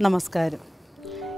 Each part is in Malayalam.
നമസ്കാരം.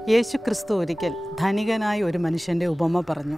യേശു ക്രിസ്തു ഒരിക്കൽ ധനികനായ ഒരു മനുഷ്യന്റെ ഉപമ പറഞ്ഞു.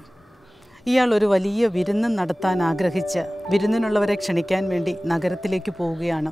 ഇയാൾ ഒരു വലിയ വിരുന്ന് നടത്താൻ ആഗ്രഹിച്ച് വിരുന്നിനുള്ളവരെ ക്ഷണിക്കാൻ വേണ്ടി നഗരത്തിലേക്ക് പോവുകയാണ്.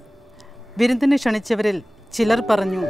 വിരുന്നിന് ക്ഷണിച്ചവരിൽ ചിലർ പറഞ്ഞു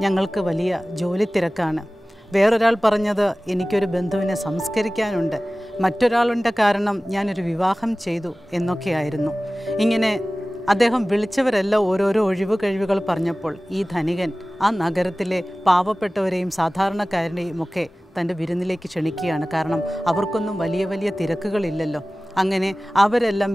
ഞങ്ങൾക്ക് വലിയ ജോലി തിരക്കാണ്. വേറൊരാൾ പറഞ്ഞത് എനിക്കൊരു ബന്ധുവിനെ സംസ്കരിക്കാനുണ്ട്. മറ്റൊരാളുണ്ട് കാരണം ഞാനൊരു വിവാഹം ചെയ്തു എന്നൊക്കെയായിരുന്നു. ഇങ്ങനെ അദ്ദേഹം വിളിച്ചവരെല്ലാം ഓരോരോ ഒഴിവ് കഴിവുകൾ പറഞ്ഞപ്പോൾ ഈ ധനികൻ ആ നഗരത്തിലെ പാവപ്പെട്ടവരെയും സാധാരണക്കാരനെയും ഒക്കെ തന്റെ വിരുന്നിലേക്ക് ക്ഷണിക്കുകയാണ്. കാരണം അവർക്കൊന്നും വലിയ വലിയ തിരക്കുകളില്ലല്ലോ. അങ്ങനെ അവരെല്ലാം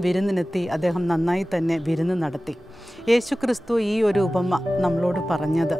വിരുന്നിനെത്തി അദ്ദേഹം നന്നായി തന്നെ വിരുന്ന് നടത്തി. യേശുക്രിസ്തു ഈ ഒരു ഉപമ നമ്മളോട് പറഞ്ഞത്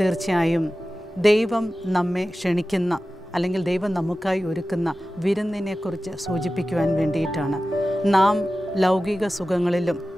തീർച്ചയായും ദൈവം നമ്മെ ക്ഷണിക്കുന്ന അല്ലെങ്കിൽ ദൈവം നമുക്കായി ഒരുക്കുന്ന വിരുന്നിനെക്കുറിച്ച് സൂചിപ്പിക്കുവാൻ വേണ്ടിയിട്ടാണ്. നാം ലൗകിക സുഖങ്ങളിലും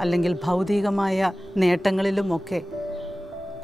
അല്ലെങ്കിൽ ഭൗതികമായ നേട്ടങ്ങളിലുമൊക്കെ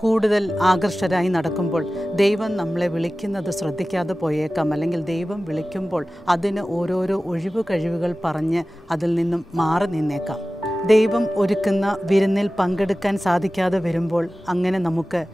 കൂടുതൽ ആകർഷരായി നടക്കുമ്പോൾ ദൈവം നമ്മളെ വിളിക്കുന്നത് ശ്രദ്ധിക്കാതെ പോയേക്കാം. അല്ലെങ്കിൽ ദൈവം വിളിക്കുമ്പോൾ അതിന് ഓരോരോ ഒഴിവ് കഴിവുകൾ പറഞ്ഞ് അതിൽ നിന്നും മാറി നിന്നേക്കാം. ദൈവം ഒരുക്കുന്ന വിരുന്നിൽ പങ്കെടുക്കാൻ സാധിക്കാതെ വരുമ്പോൾ അങ്ങനെ നമുക്ക്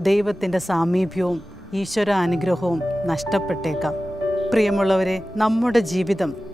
ദൈവത്തിന്റെ സാമീപ്യവും ഈശ്വര അനുഗ്രഹവും നഷ്ടപ്പെട്ടേക്കാം. പ്രിയമുള്ളവരെ നമ്മുടെ ജീവിതം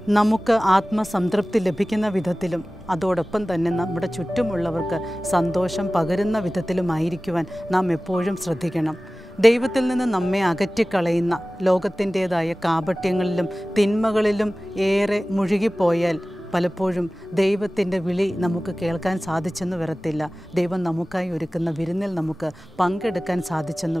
നമുക്ക് ആത്മസംതൃപ്തി ലഭിക്കുന്ന വിധത്തിലും അതോടൊപ്പം തന്നെ നമ്മുടെ ചുറ്റുമുള്ളവർക്ക് സന്തോഷം പകരുന്ന വിധത്തിലുമായിരിക്കുവാൻ നാം എപ്പോഴും ശ്രദ്ധിക്കണം. ദൈവത്തിൽ നിന്ന് നമ്മെ അകറ്റിക്കളയുന്ന ലോകത്തിന്റേതായ കാപട്യങ്ങളിലും തിന്മകളിലും ഏറെ മുഴുകിപ്പോയാൽ പലപ്പോഴും ദൈവത്തിന്റെ വിളി നമുക്ക് കേൾക്കാൻ സാധിച്ചെന്ന് വരത്തില്ല. ദൈവം നമുക്കായി ഒരുക്കുന്ന വിരുന്നിൽ നമുക്ക് പങ്കെടുക്കാൻ സാധിച്ചെന്ന്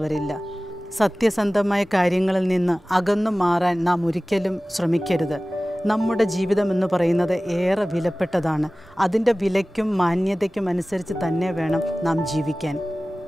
വരില്ല. സത്യസന്ധമായ കാര്യങ്ങളിൽ നിന്ന് അകന്നു മാറാൻ നാം ഒരിക്കലും ശ്രമിക്കരുത്. നമ്മുടെ ജീവിതം എന്ന് പറയുന്നത് ഏറെ വിലപ്പെട്ടതാണ്. അതിന്റെ വിലയ്ക്കും മാന്യതയ്ക്കും അനുസരിച്ച് തന്നെ വേണം നാം ജീവിക്കാൻ.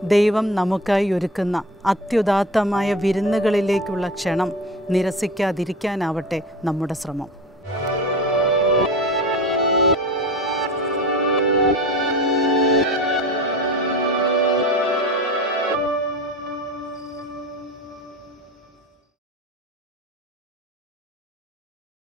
ദൈവം നമുക്കായി ഒരുക്കുന്ന അത്യുദാത്തമായ വിരുന്നുകളിലേക്കുള്ള ക്ഷണം നിരസിക്കാതിരിക്കാനാവട്ടെ നമ്മുടെ ശ്രമം.